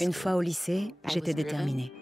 Une fois au lycée, j'étais déterminée.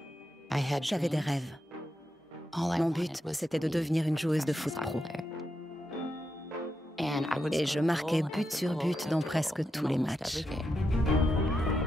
J'avais des rêves. Mon but, c'était de devenir une joueuse de foot pro. Et je marquais but sur but dans presque tous les matchs.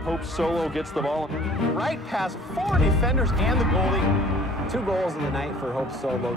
Hope Solo gets the ball. Right past four defenders and the goalie. Two goals in the night for Hope Solo.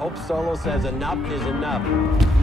Hope Solo says enough is enough.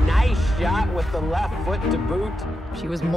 Nice shot with the left foot to boot.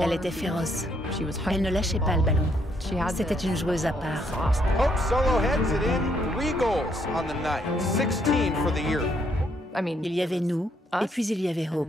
Elle était féroce. Elle ne lâchait pas le ballon. C'était une joueuse à part. Hope Solo heads it in. Three goals on the night. 16 for the year. Il y avait nous, et puis il y avait Hope.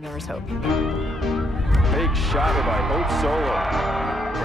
Big shot by Hope Solo.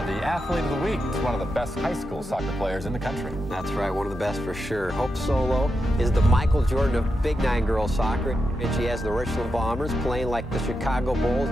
The athlete of the week is one of the best high school soccer players in the country. That's right, one of the best for sure. Hope Solo is the Michael Jordan of Big Nine girls soccer, and she has the Richland Bombers playing like the Chicago Bulls.